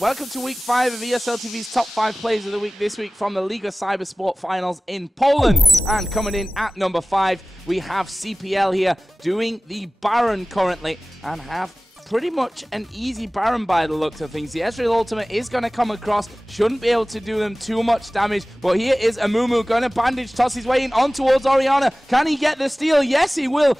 Welcome to week five of ESL TV's top five players of the week this week from the Liga Cybersport finals in Poland. And coming in at number five, we have CPL here doing the Baron currently and have pretty much an easy Baron by the looks of things. The Ezreal ultimate is going to come across, shouldn't be able to do them too much damage, but here is Amumu going to bandage, toss his way in on towards Orianna. Can he get the steal? Yes, he will,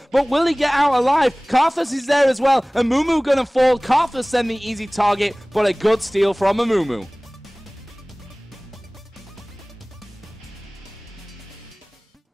but will he get out alive? Karthus is there as well. Amumu going to fall. Karthus then the easy target, but a good steal from Amumu.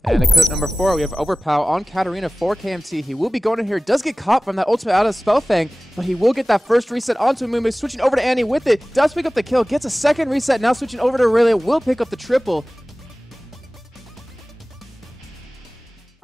And at clip number four, we have Overpow on Katarina for KMT. He will be going in here. Does get caught from that ultimate out of Spellfang, but he will get that first reset onto Mumu. Switching over to Annie with it. Does pick up the kill. Gets a second reset. Now switching over to Aurelia. Will pick up the triple.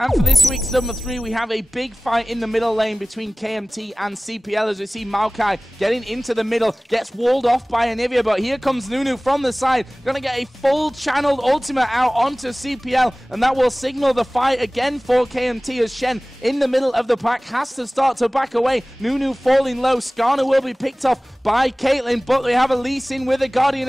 And for this week's number three, we have a big fight in the middle lane between KMT and CPL as we see Maokai getting into the middle, gets walled off by Anivia, but here comes Nunu from the side, going to get a full channeled ultimate out onto CPL, and that will signal the fight again for KMT as Shen in the middle of the pack has to start to back away. Nunu falling low, Skarner will be picked off by Caitlyn, but they have a Lee Sin with a Guardian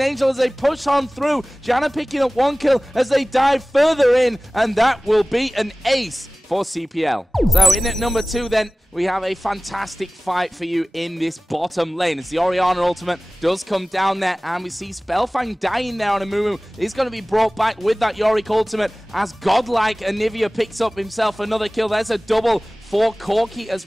Angel as they push on through. Janna picking up one kill as they dive further in, and that will be an for CPL. So in at number two then, we have a fantastic fight for you in this bottom lane. As the Orianna ultimate does come down there, and we see Spellfang dying there on Amumu. He's going to be brought back with that Yorick ultimate as godlike Anivia picks up himself another kill. There's a double for Corki as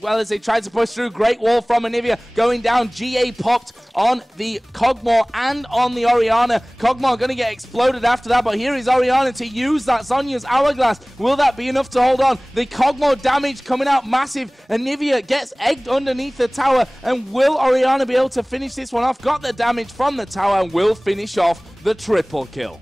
well as they tried to push through. Great wall from Anivia going down. GA popped on the Kog'Maw and on the Orianna. Kog'Maw going to get exploded after that, but here is Orianna to use that Zhonya's Hourglass. Will that be enough to hold on? The Kog'Maw damage coming out massive. Anivia gets egged underneath the tower, and will Orianna be able to finish this one off? Got the damage from the tower and will finish off the triple kill.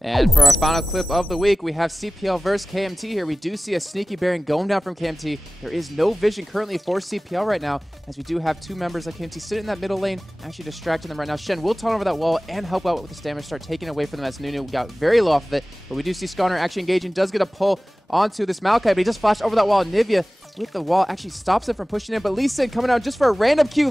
And for our final clip of the week, we have CPL versus KMT here. We do see a sneaky Baron going down from KMT. There is no vision currently for CPL right now, as we do have two members of KMT sitting in that middle lane, actually distracting them right now. Shen will turn over that wall and help out with the damage, start taking away from them as Nunu got very low off of it. But we do see Skarner actually engaging, does get a pull onto this Maokai, but he just flashed over that wall. Nivea with the wall actually stops it from pushing in, but Lee Sin coming out just for a random Q,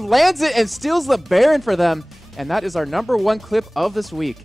lands it and steals the Baron for them. And that is our number one clip of this week.